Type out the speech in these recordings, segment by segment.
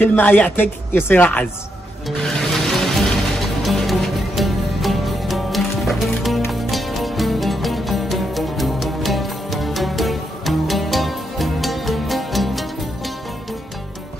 كل ما يعتق يصير اعز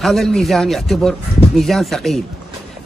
هذا الميزان يعتبر ميزان ثقيل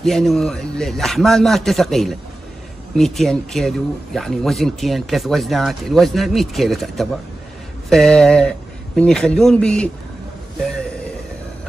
لأنه ال- الاحمال مالته ثقيلة. 200 كيلو يعني وزنتين ثلاث وزنات الوزنه 100 كيلو تعتبر. فمن يخلون ب آه،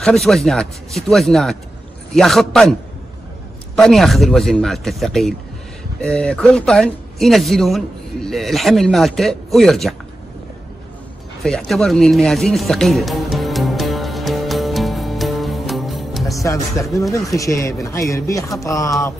خمس وزنات ست وزنات. ياخذ طن طن ياخذ الوزن مالته الثقيل. آه، كل طن ينزلون الحمل مالته ويرجع. فيعتبر من الميازين الثقيلة. هسه نستخدمه بالخشب نعير به حطب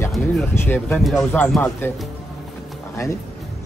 يعني من الخشب ثاني الاوزان مالته. يعني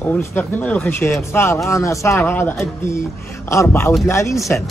ونستخدمه للخشب صار أنا صار هذا عندي 34 سنة.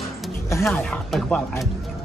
هاي حاطه قبال عندي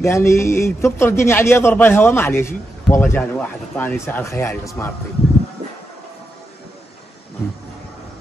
يعني تبطل الدنيا علي يضرب الهواء معليش والله جاني واحد اعطاني سعر خيالي بس ما اعطيه.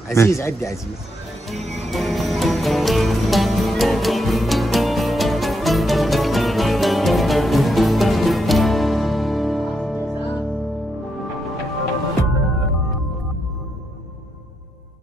عزيز عندي عزيز.